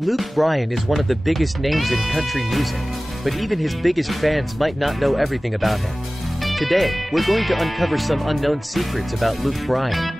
Luke Bryan is one of the biggest names in country music, but even his biggest fans might not know everything about him. Today, we're going to uncover some unknown secrets about Luke Bryan.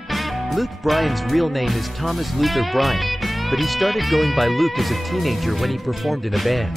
Luke Bryan's real name is Thomas Luther Bryan, but he started going by Luke as a teenager when he performed in a band.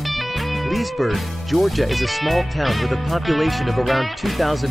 Leesburg, Georgia is a small town with a population of around 2,900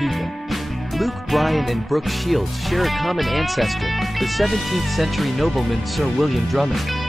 people. Luke Bryan and Brooke Shields share a common ancestor, the 17th century nobleman Sir William Drummond.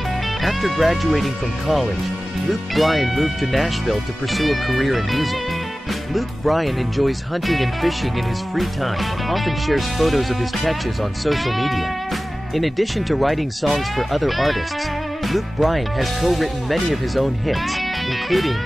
After graduating from college, Luke Bryan moved to Nashville to pursue a career in music. Luke Bryan enjoys hunting and fishing in his free time and often shares photos of his catches on social media. In addition to writing songs for other artists, Luke Bryan has co-written many of his own hits, including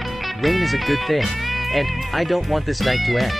Rain is a Good Thing and I Don't Want This Night to End.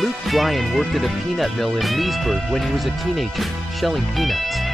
Luke Bryan worked at a peanut mill in Leesburg when he was a teenager, shelling peanuts.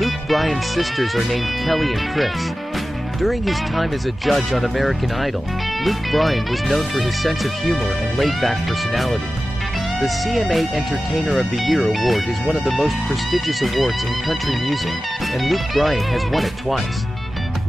Luke Bryan's sisters are named Kelly and Chris. During his time as a judge on American Idol, Luke Bryan was known for his sense of humor and laid-back personality. The CMA Entertainer of the Year award is one of the most prestigious awards in country music, and Luke Bryan has won it twice.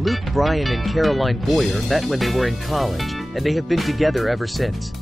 Luke Bryan and Caroline Boyer met when they were in college, and they have been together ever since.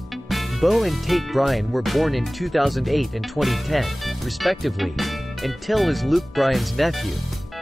Beau and Tate Bryan were born in 2008 and 2010, respectively, and Till is Luke Bryan's nephew,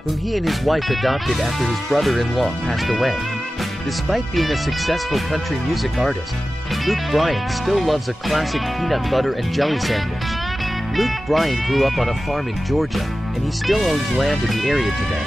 whom he and his wife adopted after his brother-in-law passed away. Despite being a successful country music artist, Luke Bryan still loves a classic peanut butter and jelly sandwich. Luke Bryan grew up on a farm in Georgia, and he still owns land in the area today.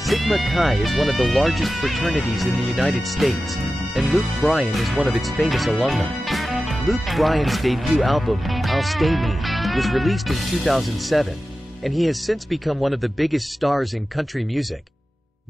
Sigma Chi is one of the largest fraternities in the United States, and Luke Bryan is one of its famous alumni. Luke Bryan's debut album, I'll Stay Me, was released in 2007, and he has since become one of the biggest stars in country music.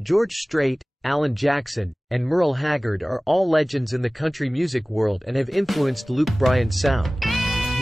George Strait, Alan Jackson, and Merle Haggard are all legends in the country music world and have influenced Luke Bryan's sound.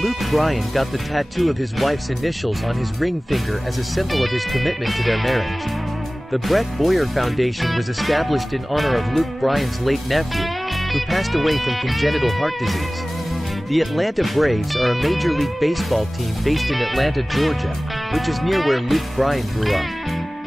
Luke Bryan got the tattoo of his wife's initials on his ring finger as a symbol of his commitment to their marriage. The Brett Boyer Foundation was established in honor of Luke Bryan's late nephew, who passed away from congenital heart disease. The Atlanta Braves are a Major League Baseball team based in Atlanta, Georgia, which is near where Luke Bryan grew up.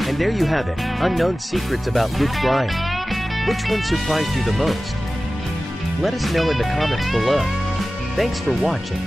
And there you have it, unknown secrets about Luke Bryan. Which one surprised you the most? Let us know in the comments below. Thanks for watching.